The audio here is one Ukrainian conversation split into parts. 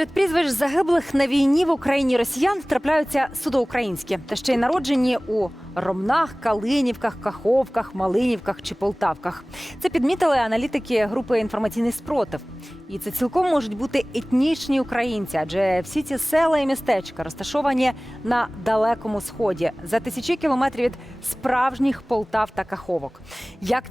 Серед прізвищ загиблих на війні в Україні росіян трапляються судоукраїнські, та ще й народжені у Ромнах, Калинівках, Каховках, Малинівках чи Полтавках. Це підмітили аналітики групи інформаційний спротив. І це цілком можуть бути етнічні українці, адже всі ці села і містечка розташовані на далекому сході за тисячі кілометрів від справжніх Полтав та Каховок. Як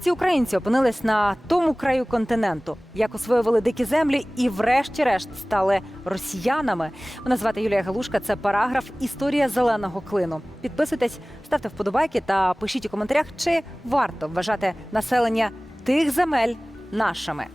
ці українці опинились на тому краю континенту, як освоювали дикі землі і, врешті-решт, стали росіянами. Мене звати Юлія Галушка. Це параграф Історія зеленого клину. Підписуйтесь, ставте вподобайки та пишіть у коментарях, чи варто вважати населення тих земель нашими.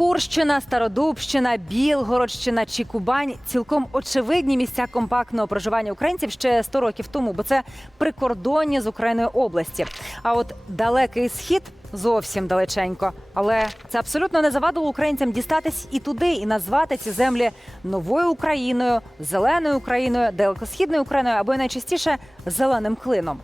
Курщина, Стародубщина, Білгородщина чи Кубань цілком очевидні місця компактного проживання українців ще 100 років тому, бо це прикордонні з Україною області. А от далекий схід зовсім далеченько. Але це абсолютно не завадило українцям дістатись і туди, і назвати ці землі новою Україною, зеленою Україною, далекосхідною Україною або найчастіше зеленим клином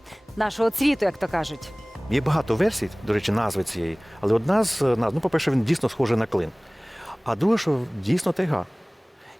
нашого цвіту, як то кажуть. Є багато версій, до речі, назви цієї, але одна з назв, ну, по-перше, він дійсно схожий на клин. А друге, що дійсно тайга.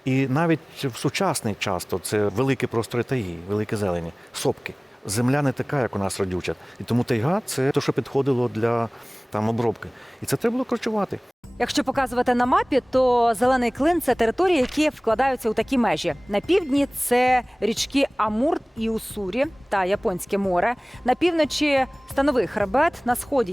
І навіть в сучасний час то це великі простори тайги, великі зелені, сопки. Земля не така, як у нас родюча. І тому тайга це те, що підходило для там обробки. І це треба було корчувати. Якщо показувати на мапі, то зелений клин це території, які вкладаються у такі межі. На півдні це річки Амур і Усурі та Японське море. На півночі становий хребет, на сході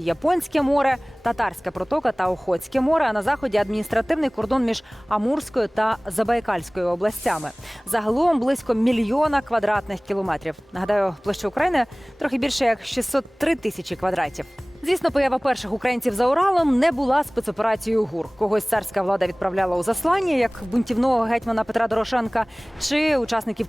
Японське море, Татарська протока та Охотське море. А на заході адміністративний кордон між Амурською та Забайкальською областями. Загалом близько мільйона квадратних кілометрів. Нагадаю, площа України трохи більше як 603 тисячі квадратів. Звісно, поява перших українців за Уралом не була спецоперацією ГУР. Когось царська влада відправляла у заслання, як бунтівного гетьмана Петра Дорошенка, чи учасників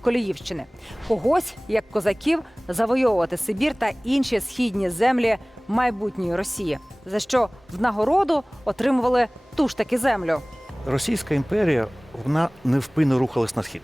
Коліївщини. Когось, як козаків, завойовувати Сибір та інші східні землі майбутньої Росії, за що в нагороду отримували ту ж таки землю. Російська імперія вона невпинно рухалась на схід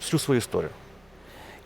всю свою історію.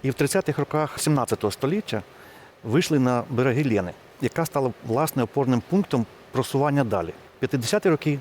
І в 30-х роках 17 століття вийшли на береги Лєни, яка стала власне опорним пунктом просування далі. 50-ті роки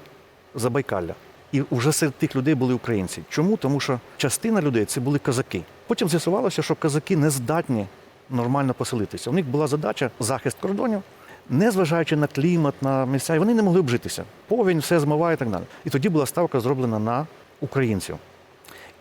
Забайкалля. І вже серед тих людей були українці. Чому? Тому що частина людей це були козаки. Потім з'ясувалося, що козаки не здатні нормально поселитися. У них була задача захист кордонів, незважаючи на клімат, на місця, і вони не могли обжитися. Повінь, все змиває і так далі. І тоді була ставка зроблена на українців.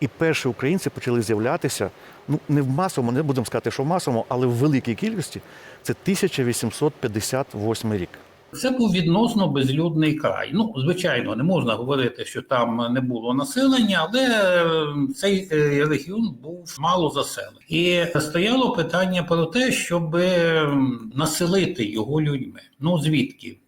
І перші українці почали з'являтися, ну не в масовому, не будемо сказати, що в масовому, але в великій кількості. Це 1858 рік. Це був відносно безлюдний край. Ну, звичайно, не можна говорити, що там не було населення, але е, цей е, регіон був мало заселений. І стояло питання про те, щоб ем, населити його людьми. Ну звідки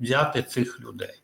взяти цих людей?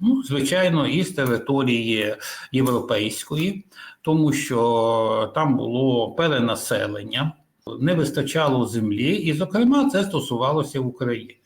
Ну, звичайно, із території європейської, тому що там було перенаселення, не вистачало землі, і, зокрема, це стосувалося України.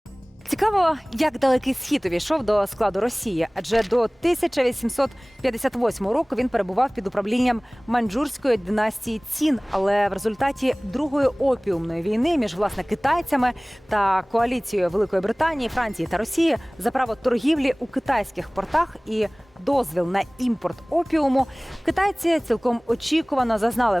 Цікаво, як далекий схід увійшов до складу Росії, адже до 1858 року він перебував під управлінням манджурської династії Цін. Але в результаті другої опіумної війни між власне китайцями та коаліцією Великої Британії, Франції та Росії за право торгівлі у китайських портах і дозвіл на імпорт опіуму, китайці цілком очікувано зазнали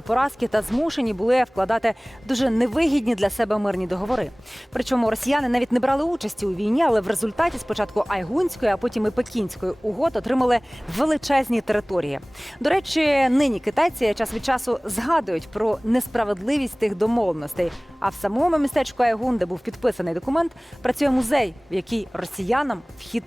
поразки та змушені були вкладати дуже невигідні для себе мирні договори. Причому росіяни навіть не брали участі у війні, але в результаті спочатку Айгунської, а потім і Пекінської угод отримали величезні території. До речі, нині китайці час від часу згадують про несправедливість тих домовленостей. А в самому містечку Айгун, де був підписаний документ, працює музей, в який росіянам вхід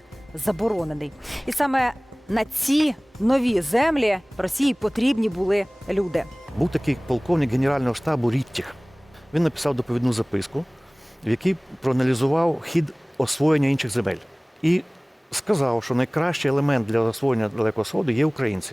заборонений. І саме на ці нові землі Росії потрібні були люди. Був такий полковник Генерального штабу Ріттіх. Він написав доповідну записку, в якій проаналізував хід освоєння інших земель. І сказав, що найкращий елемент для освоєння Далекого Сходу є українці.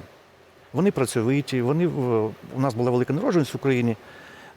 Вони працьовиті, вони у нас була велика народженість в Україні.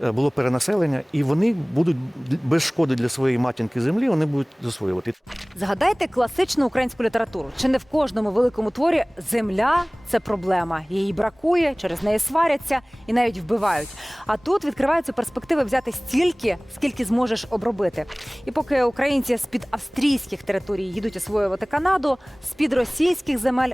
Е, було перенаселення, і вони будуть без шкоди для своєї матінки землі, вони будуть засвоювати. Згадайте класичну українську літературу. Чи не в кожному великому творі земля це проблема? Її бракує, через неї сваряться і навіть вбивають. А тут відкриваються перспективи взяти стільки, скільки зможеш обробити. І поки українці з під австрійських територій їдуть освоювати Канаду, з під російських земель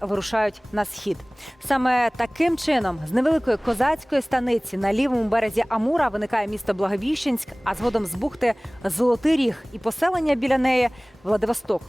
вирушають на схід. Саме таким чином з невеликої козацької станиці на лівому березі Амура виникає місто Благовіщенськ, а згодом з бухти Золотий Ріг і поселення біля неї Владивосток.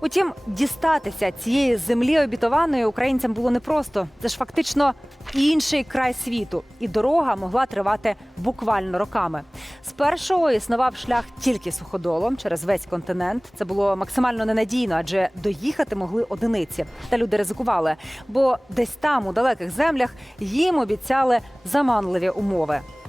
Утім, дістатися цієї землі обітованої українцям було непросто. Це ж фактично інший край світу, і дорога могла тривати буквально роками. Спершу існував шлях тільки суходолом через весь континент. Це було максимально ненадійно, адже доїхати могли одиниці. Та люди ризикували, бо десь там, у далеких землях, їм обіцяли заманливі умови. В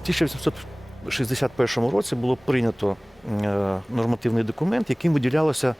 1861 році було прийнято е, нормативний документ, яким виділялося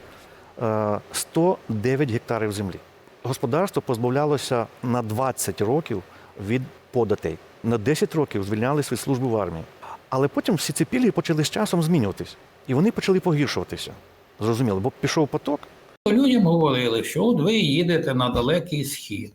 е, 109 гектарів землі. Господарство позбавлялося на 20 років від податей. На 10 років звільнялись від служби в армії. Але потім всі ці пільги почали з часом змінюватись. І вони почали погіршуватися. Зрозуміло, бо пішов поток, Людям говорили, що от ви їдете на далекий схід,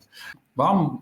вам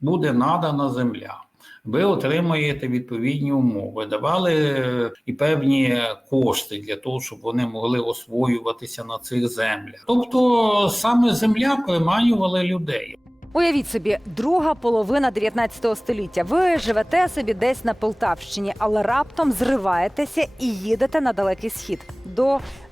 буде надана земля. Ви отримаєте відповідні умови, давали е, і певні кошти для того, щоб вони могли освоюватися на цих землях. Тобто саме земля приманювала людей. Уявіть собі, друга половина 19 століття. Ви живете собі десь на Полтавщині, але раптом зриваєтеся і їдете на далекий схід до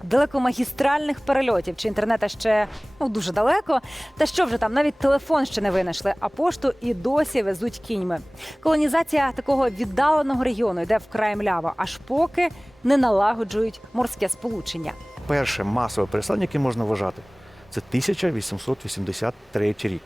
далекомагістральних перельотів. Чи інтернета ще ну дуже далеко? Та що вже там навіть телефон ще не винайшли, а пошту і досі везуть кіньми. Колонізація такого віддаленого регіону йде вкрай мляво, аж поки не налагоджують морське сполучення. перше масове переселення, яке можна вважати, це 1883 рік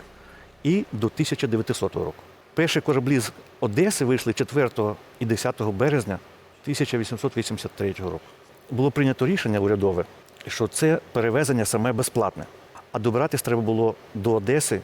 і до 1900 року. Перші кораблі з Одеси вийшли 4 і 10 березня 1883 року. Було прийнято рішення урядове, що це перевезення саме безплатне, а добиратись треба було до Одеси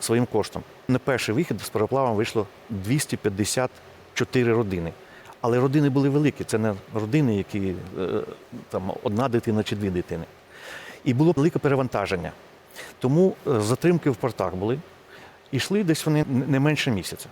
своїм коштом. На перший вихід з пароплавом вийшло 254 родини. Але родини були великі, це не родини, які е, там одна дитина чи дві дитини. І було велике перевантаження. Тому е, затримки в портах були. І йшли десь вони не менше місяця.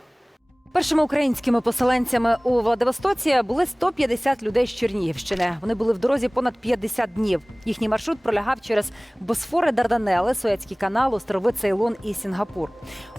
Першими українськими поселенцями у Владивостоці були 150 людей з Чернігівщини. Вони були в дорозі понад 50 днів. Їхній маршрут пролягав через Босфори, Дарданели, Суецький канал, острови Цейлон і Сінгапур.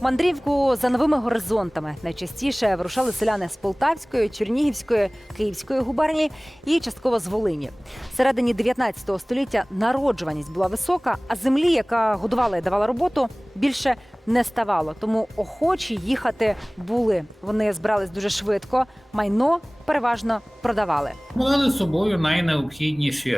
Мандрівку за новими горизонтами найчастіше вирушали селяни з Полтавської, Чернігівської, Київської губернії і частково з Волині. Всередині 19 століття народжуваність була висока, а землі, яка годувала і давала роботу, більше не ставало. Тому охочі їхати були. Вони збирались дуже швидко. Майно переважно продавали. Брали з собою найнеобхідніші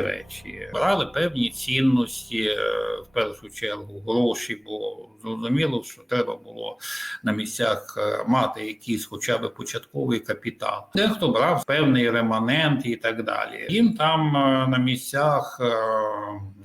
речі, брали певні цінності, е, в першу чергу гроші, бо зрозуміло, що треба було на місцях е, мати якийсь хоча б початковий капітал. Дехто брав певний реманент і так далі. Їм там е, на місцях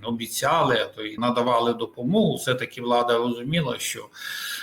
обіцяли, то й надавали допомогу. Все таки влада розуміла, що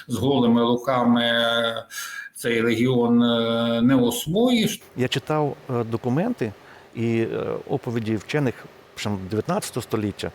з голими руками. Цей регіон е, не освоїш, Я читав е, документи і е, оповіді вчених ще 19 століття,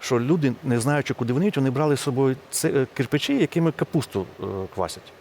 що люди, не знаючи, куди вони йдуть, вони брали з собою це, кирпичі, якими капусту квасять.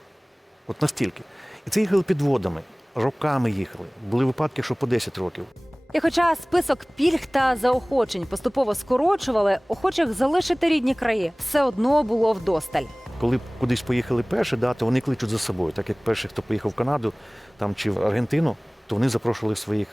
От настільки. І це їхали підводами, роками їхали. Були випадки, що по 10 років. І хоча список пільг та заохочень поступово скорочували, охочих залишити рідні краї все одно було вдосталь. Коли кудись поїхали перші, да, то вони кличуть за собою. Так як перший, хто поїхав в Канаду там, чи в Аргентину, то вони запрошували своїх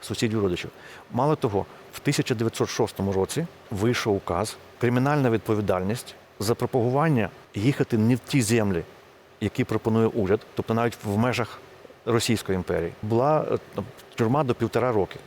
сусідів родичів. Мало того, в 1906 році вийшов указ, кримінальна відповідальність за пропагування їхати не в ті землі, які пропонує уряд, тобто навіть в межах Російської імперії, була е, тюрма до півтора роки.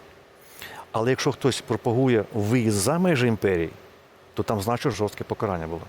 Але якщо хтось пропагує виїзд за межі імперії, то там значно жорстке покарання було.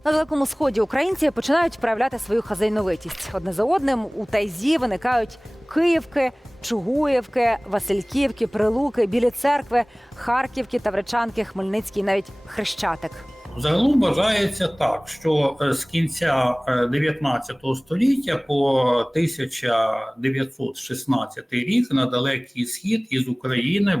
На далекому сході українці починають проявляти свою хазайновитість. Одне за одним у тайзі виникають Київки, Чугуєвки, Васильківки, Прилуки, Білі церкви, Харківки, Тавричанки, Хмельницький, навіть Хрещатик. Загалом вважається так, що е, з кінця е, 19 століття по 1916 рік на далекий схід із України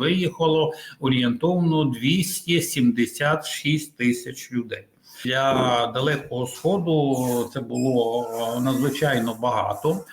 виїхало орієнтовно 276 тисяч людей. Для далекого сходу це було е, надзвичайно багато,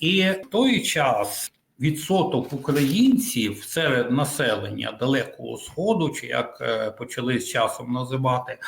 і в той час відсоток українців серед населення далекого сходу, чи як е, почали з часом називати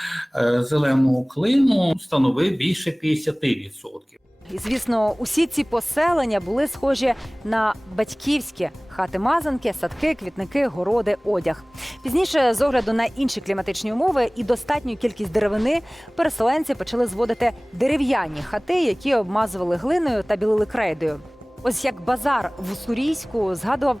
е, зеленого клину, становив більше 50%. І звісно, усі ці поселення були схожі на батьківські хати мазанки, садки, квітники, городи, одяг. Пізніше, з огляду на інші кліматичні умови і достатню кількість деревини, переселенці почали зводити дерев'яні хати, які обмазували глиною та білили крейдою. Ось як базар в Уссурійську згадував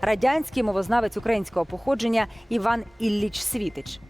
радянський мовознавець українського походження Іван Ілліч Світич.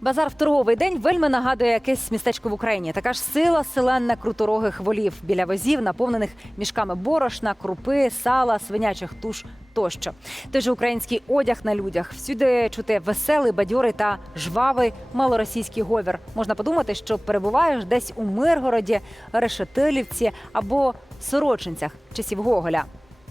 Базар в торговий день вельми нагадує якесь містечко в Україні. Така ж сила селенна круторогих волів біля возів, наповнених мішками борошна, крупи, сала, свинячих туш тощо. Той же український одяг на людях. Всюди чути веселий, бадьорий та жвавий малоросійський говір. Можна подумати, що перебуваєш десь у Миргороді, Решетилівці або Сорочинцях часів Гоголя.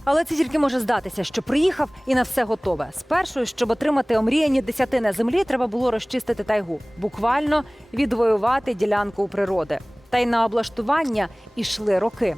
Але це тільки може здатися, що приїхав і на все готове. Спершу, щоб отримати омріяні десятини землі, треба було розчистити тайгу, буквально відвоювати ділянку у природи. Та й на облаштування ішли роки.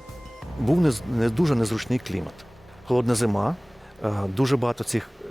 Був не, не дуже незручний клімат. Холодна зима, е, дуже багато цих е,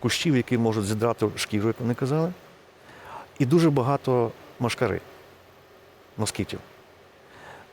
кущів, які можуть зідрати шкіру, як вони казали, і дуже багато машкари, москітів,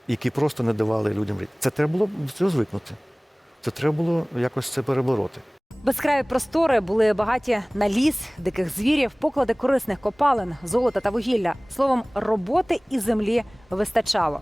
які просто не давали людям жити. Це треба було до цього звикнути. Це треба було якось це перебороти. Безкраї простори були багаті на ліс, диких звірів, поклади корисних копалин, золота та вугілля. Словом, роботи і землі вистачало.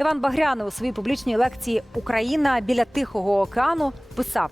Іван Багрянов у своїй публічній лекції Україна біля Тихого океану писав: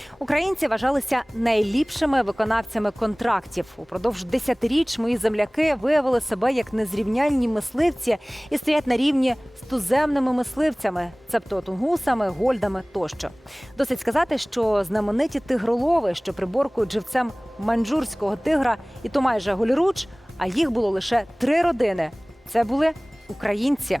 Українці вважалися найліпшими виконавцями контрактів. Упродовж десятиріч мої земляки виявили себе як незрівнянні мисливці і стоять на рівні з туземними мисливцями, цебто тунгусами, гольдами тощо. Досить сказати, що знамениті тигролови, що приборкують живцем маньчжурського тигра, і то майже голіруч, а їх було лише три родини. Це були українці.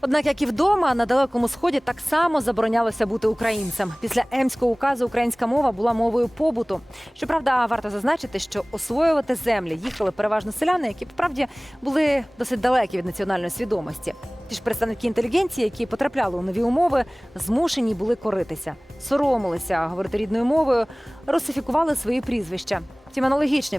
Однак, як і вдома, на далекому сході так само заборонялося бути українцем. Після емського указу українська мова була мовою побуту. Щоправда, варто зазначити, що освоювати землі їхали переважно селяни, які справді були досить далекі від національної свідомості. Ті ж представники інтелігенції, які потрапляли у нові умови, змушені були коритися, соромилися говорити рідною мовою, русифікували свої прізвища. Втім, аналогічні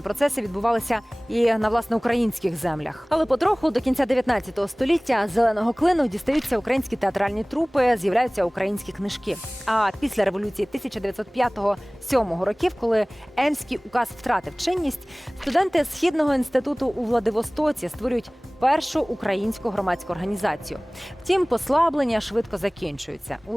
процеси відбувалися і на власне українських землях. Але потроху до кінця 19 століття зеленого клину дістаються українські театральні трупи, з'являються українські книжки. А після революції 1905-1907 років, коли Емський указ втратив чинність, студенти східного інституту у Владивостоці створюють першу українську громадську організацію. Втім, послаблення швидко закінчуються. У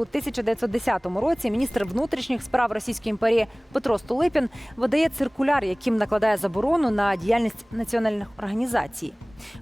1910 році міністр внутрішніх справ Російської імперії Петро Столипін видає циркуляр, яким накладає заборону на діяльність національних організацій.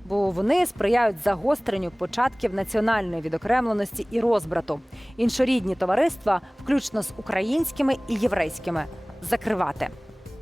Бо вони сприяють загостренню початків національної відокремленості і розбрату. Іншорідні товариства, включно з українськими і єврейськими, закривати.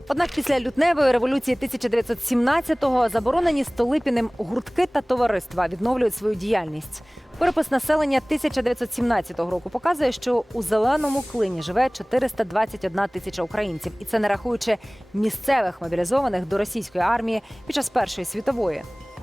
Однак після лютневої революції 1917-го заборонені Столипіним гуртки та товариства відновлюють свою діяльність. Перепис населення 1917 року показує, що у зеленому клині живе 421 тисяча українців, і це не рахуючи місцевих мобілізованих до російської армії під час Першої світової.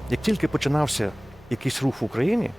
Як тільки починався якийсь рух в Україні,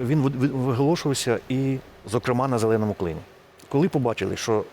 він ви- ви- виголошувався і, зокрема, на зеленому клині. Коли побачили, що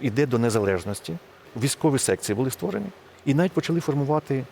йде до незалежності, військові секції були створені, і навіть почали формувати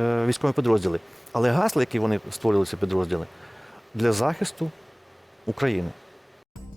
е, військові підрозділи. Але гасла, які вони створили ці підрозділи, для захисту України.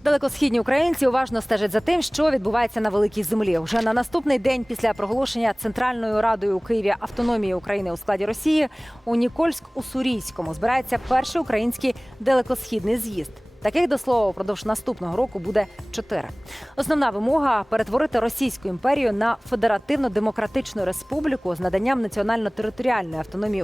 Далекосхідні українці уважно стежать за тим, що відбувається на великій землі. Вже на наступний день після проголошення Центральною радою у Києві автономії України у складі Росії у Нікольськ-Уссурійському збирається перший український далекосхідний з'їзд. Таких до слова впродовж наступного року буде чотири. Основна вимога перетворити Російську імперію на федеративно-демократичну республіку з наданням національно-територіальної автономії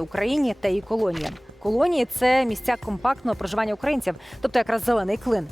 Україні та її колоніям. Колонії це місця компактного проживання українців, тобто якраз зелений клин.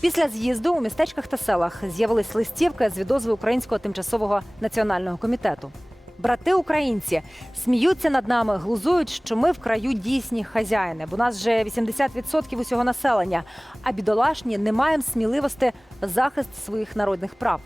Після з'їзду у містечках та селах з'явились листівки з відозви Українського тимчасового національного комітету. Брати українці сміються над нами, глузують, що ми в краю дійсні хазяїни, бо нас вже 80% усього населення. А бідолашні не маємо сміливості захист своїх народних прав.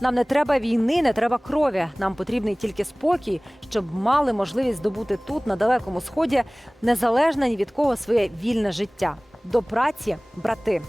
Нам не треба війни, не треба крові. Нам потрібний тільки спокій, щоб мали можливість здобути тут, на далекому сході, незалежне ні від кого своє вільне життя. До праці, брати.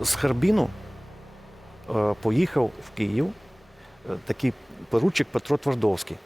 З Харбіну е, поїхав в Київ е, такий поручик Петро Твардовський.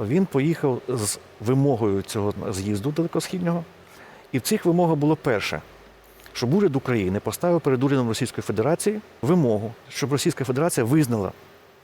Він поїхав з вимогою цього з'їзду далекосхіднього. І в цих вимогах було перше, щоб уряд України поставив перед урядом Російської Федерації вимогу, щоб Російська Федерація визнала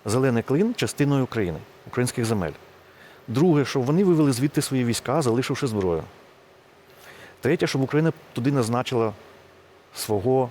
зелений клин частиною України, українських земель. Друге, щоб вони вивели звідти свої війська, залишивши зброю. Третє, щоб Україна туди назначила свого,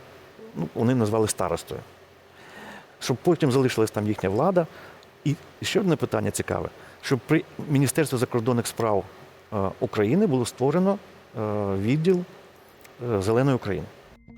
ну, вони назвали старостою. Щоб потім залишилась там їхня влада. І ще одне питання цікаве, щоб при Міністерстві закордонних справ е, України було створено е, відділ е, Зеленої України.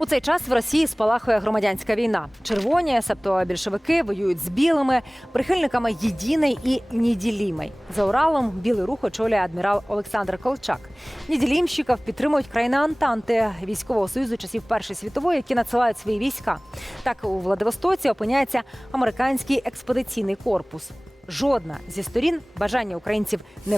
У цей час в Росії спалахує громадянська війна. Червоні, себто більшовики, воюють з білими, прихильниками єдиний і неділімий. За Уралом білий рух очолює адмірал Олександр Колчак. Неділімщиків підтримують країни Антанти військового союзу часів Першої світової, які надсилають свої війська. Так у Владивостоці опиняється американський експедиційний корпус. Жодна зі сторін бажання українців не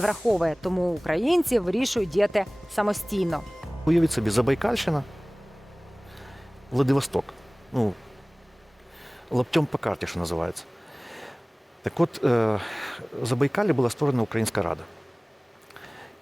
враховує, тому українці вирішують діяти самостійно. Уявіть собі, Забайкальщина, Владивосток. Ну, лаптем по карті, що називається. Так от, е, в Забайкалі була створена Українська Рада.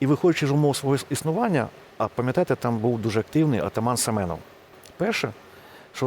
І виходячи з умов свого існування, а пам'ятаєте, там був дуже активний атаман Семенов. Перше, що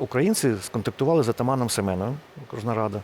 українці сконтактували з атаманом Семеновим, окружна рада,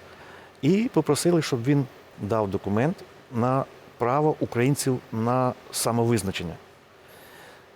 і попросили, щоб він дав документ на право українців на самовизначення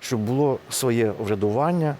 щоб було своє врядування,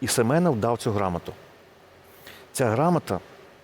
і Семенов дав цю грамоту. Ця грамота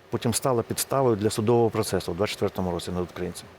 потім стала підставою для судового процесу у 24-му році над українцями.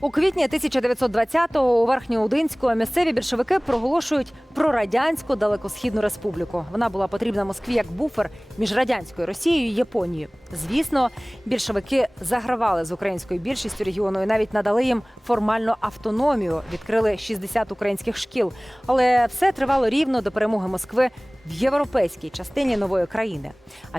У квітні 1920-го у Верхньоудинську місцеві більшовики проголошують про радянську далекосхідну республіку. Вона була потрібна Москві як буфер між радянською Росією і Японією. Звісно, більшовики загравали з українською більшістю регіону і навіть надали їм формальну автономію. Відкрили 60 українських шкіл. Але все тривало рівно до перемоги Москви в європейській частині нової країни. А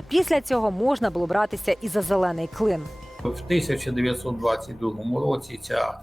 після цього можна було братися і за зелений клин. В 1922 році ця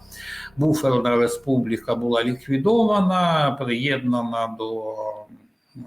буферна республіка була ліквідована, приєднана до е,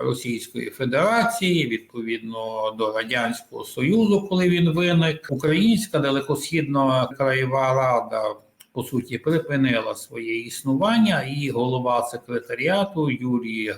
Російської Федерації, відповідно до Радянського Союзу, коли він виник. Українська далекосхідна краєва рада. По суті, припинила своє існування, і голова секретаріату Юрій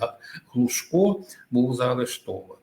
Глушко був заарештований.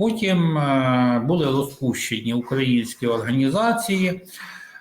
Потім е, були розпущені українські організації,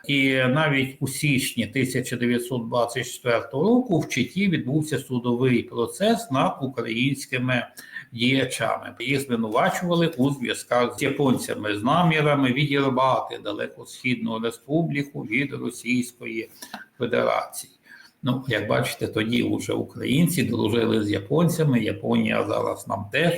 і навіть у січні 1924 року в Читі відбувся судовий процес над українськими діячами. Їх звинувачували у зв'язках з японцями з намірами відірвати далекосхідну республіку від Російської Федерації. Ну, як бачите, тоді вже українці дружили з японцями. Японія зараз нам теж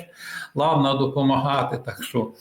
лавна допомагати. Так що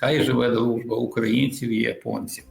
хай живе дружба українців і японців.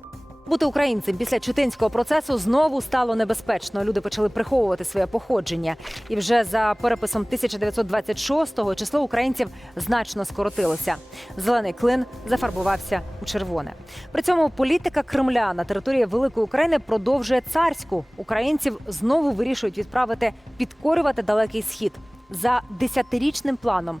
Бути українцем після читинського процесу знову стало небезпечно. Люди почали приховувати своє походження. І вже за переписом 1926-го число українців значно скоротилося. Зелений клин зафарбувався у червоне. При цьому політика Кремля на території Великої України продовжує царську. Українців знову вирішують відправити підкорювати далекий схід. За десятирічним планом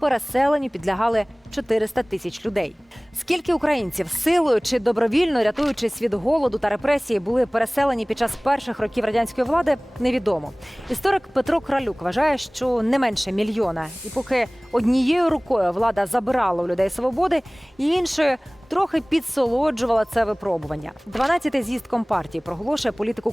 переселенню підлягали 400 тисяч людей. Скільки українців силою чи добровільно рятуючись від голоду та репресії були переселені під час перших років радянської влади, невідомо. Історик Петро Кралюк вважає, що не менше мільйона. І поки однією рукою влада забирала у людей свободи, і іншою трохи підсолоджувала це випробування. 12-й з'їзд компартії проголошує політику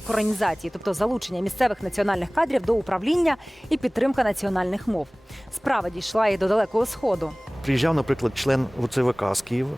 коронізації, тобто залучення місцевих національних кадрів до управління і підтримка національних мов. Справа дійшла і до далекого сходу. Приїжджав, наприклад, член ВЦВК з Києва,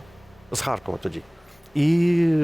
з Харкова тоді. І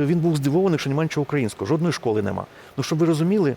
він був здивований, що немає нічого українського, жодної школи нема. Ну, щоб ви розуміли,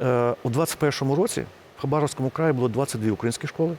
е, у 21-му році в Хабаровському краї було 22 українські школи,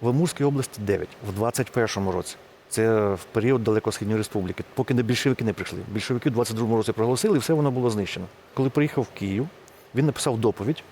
в Амурській області 9 в 21-му році. Це в період Далекосхідної республіки, поки не більшовики не прийшли. Більшовики в 22-му році проголосили, і все воно було знищено. Коли приїхав в Київ, він написав доповідь,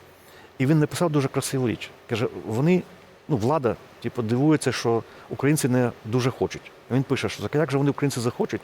і він написав дуже красиву річ. Каже, вони, ну, влада, типу, дивується, що українці не дуже хочуть. Він пише, що як же вони українці захочуть,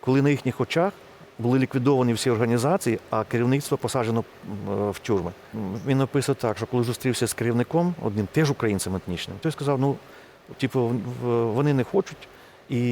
коли на їхніх очах були ліквідовані всі організації, а керівництво посаджено в тюрми. Він написав так, що коли зустрівся з керівником, одним теж українцем етнічним, той сказав: ну, типу, вони не хочуть і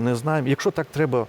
не знаємо. Якщо так треба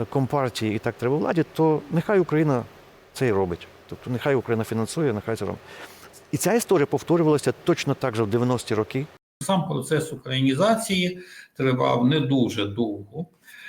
е, компартії і так треба владі, то нехай Україна це і робить. Тобто нехай Україна фінансує, нехай це робить. І ця історія повторювалася точно так же в 90-ті роки. Сам процес українізації тривав не дуже довго.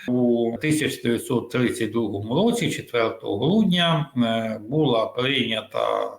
У 1932 році, 4 грудня, е, була прийнята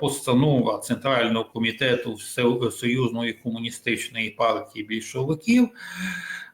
постанова Центрального комітету Всесоюзної комуністичної партії більшовиків,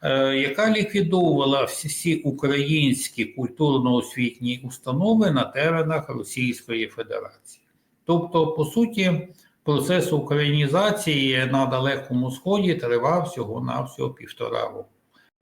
е, яка ліквідовувала всі українські культурно-освітні установи на теренах Російської Федерації. Тобто, по суті, процес українізації на Далекому Сході тривав всього на всього півтора року.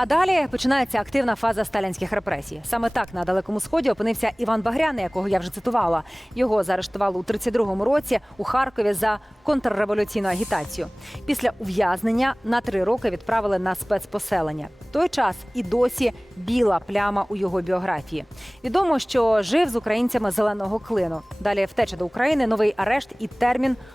А далі починається активна фаза сталінських репресій. Саме так на далекому сході опинився Іван Багряний, якого я вже цитувала. Його заарештували у 32-му році у Харкові за контрреволюційну агітацію. Після ув'язнення на три роки відправили на спецпоселення. Той час і досі біла пляма у його біографії. Відомо, що жив з українцями зеленого клину. Далі втеча до України, новий арешт і термін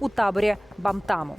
у таборі Бамтаму.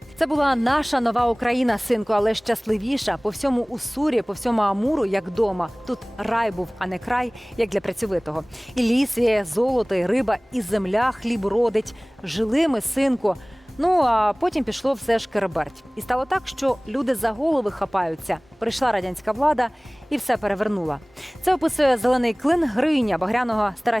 Це була наша нова Україна, синку, але щасливіша по всьому Усурі, по всьому Амуру, як дома. Тут рай був, а не край, як для працьовитого. І ліс є, золото, і риба, і земля, хліб родить. Жили ми, синку. Ну а потім пішло все ж кереберть. І стало так, що люди за голови хапаються. Прийшла радянська влада і все перевернула. Це описує зелений клин гриня Багряного Стара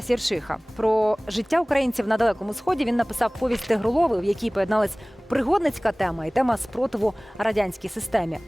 Сіршиха. Про життя українців на далекому сході він написав повість Тигролови, в якій поєднались пригодницька тема і тема спротиву радянській системі.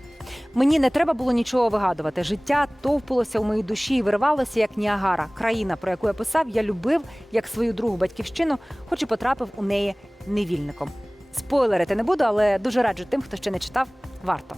Мені не треба було нічого вигадувати. Життя товпилося у моїй душі і виривалося як Ніагара. Країна, про яку я писав, я любив як свою другу батьківщину, хоч і потрапив у неї невільником. Спойлерити не буду, але дуже раджу тим, хто ще не читав, варто.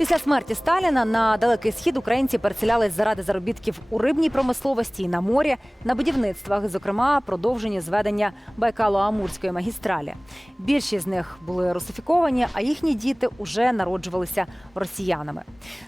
Після смерті Сталіна на далекий схід українці переселялись заради заробітків у рибній промисловості і на морі, на будівництвах, зокрема, продовження зведення Байкало-Амурської магістралі. Більшість з них були русифіковані, а їхні діти уже народжувалися росіянами.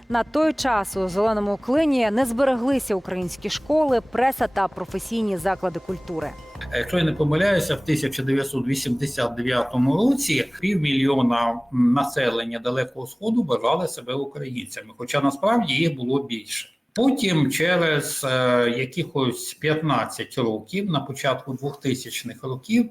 На той час у зеленому клині не збереглися українські школи, преса та професійні заклади культури. Якщо я не помиляюся, в 1989 році півмільйона населення Далекого Сходу вважали себе українцями, хоча насправді їх було більше. Потім, через е, якихось 15 років, на початку 2000-х років,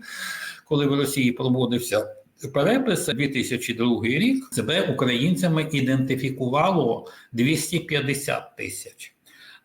коли в Росії проводився перепис, 2002 рік себе українцями ідентифікувало 250 тисяч.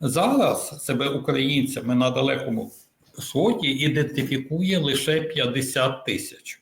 Зараз себе українцями на далекому сході ідентифікує лише 50 тисяч.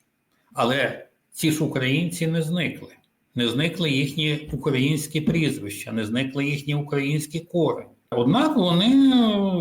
Але ці ж українці не зникли. Не зникли їхні українські прізвища, не зникли їхні українські корені. Однак вони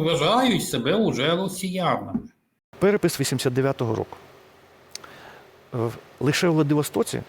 вважають себе уже росіянами. Перепис 89-го року. Е, Лише в Владивостоці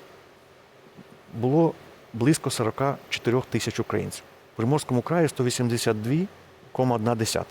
було близько 44 тисяч українців. В Приморському краї 182,1.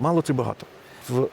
Мало чи багато. В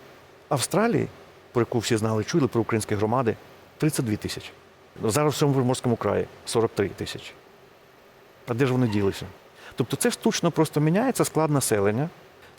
Австралії, про яку всі знали, чули про українські громади, 32 тисячі. Зараз в цьому Приморському краї 43 тисячі. А де ж вони ділися? Тобто це штучно просто міняється склад населення.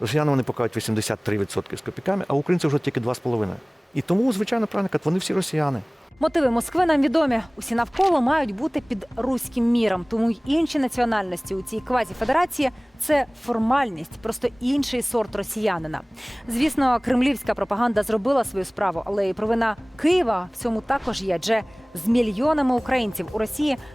Росіяни вони покажуть 83% з копійками, а українці вже тільки 2,5%. І тому, звичайно, правильно вони всі росіяни. Мотиви Москви нам відомі. Усі навколо мають бути під руським міром. Тому й інші національності у цій квазі федерації це формальність, просто інший сорт росіянина. Звісно, кремлівська пропаганда зробила свою справу, але і провина Києва в цьому також є. Адже з мільйонами українців у Росії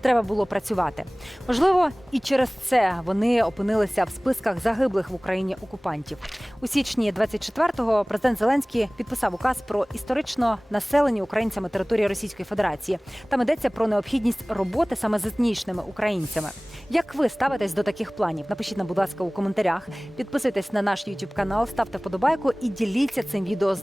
треба було працювати. Можливо, і через це вони опинилися в списках загиблих в Україні окупантів. У січні 24-го президент Зеленський підписав указ про історично населені українцями території Російської Федерації. Там йдеться про необхідність роботи саме з етнічними українцями. Як ви ставитесь до таких планів? Напишіть нам, будь ласка, у коментарях. Підписуйтесь на наш YouTube канал, ставте вподобайку і діліться цим відео з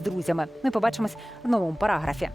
друзями. Ми побачимось в новому параграфі.